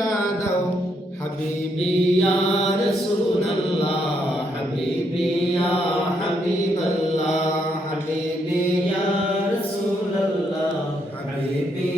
দেখা দাও হাবিবি রাসূলুল্লাহ হাবিবি হাবিবাল্লাহ হাবিবি রাসূলুল্লাহ হাবিবি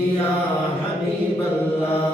হাবিবাল্লাহ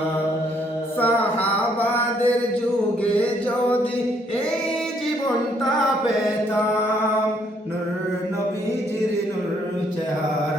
সাহাবাদের যুগে যদি এই জীবনটা পেতাম, নূর নবীজির নূর চেহারা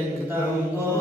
দেখতাম গো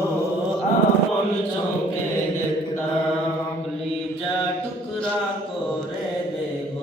আপন চোখে দেখতাম। লিজা টুকরা করে দেব,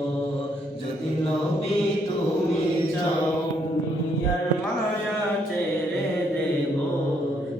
যদি নবী তুমি চাও, দুনিয়ার মায়া ছেড়ে দেব,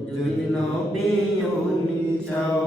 যদি নবী তুমি চাও।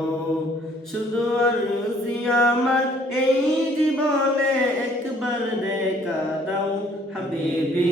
শুধু আরজি আমার এই জীবনে একবার দেখা দাও, হাবিবি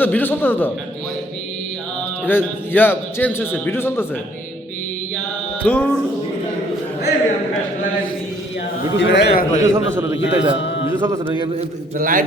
তো ভিডিও চলতেছে তো? এটা ইয়া চেঞ্জ হয়েছে ভিডিও চলতেছে? ভিডিও চলতেছে ভিডিও চলতেছে লাইট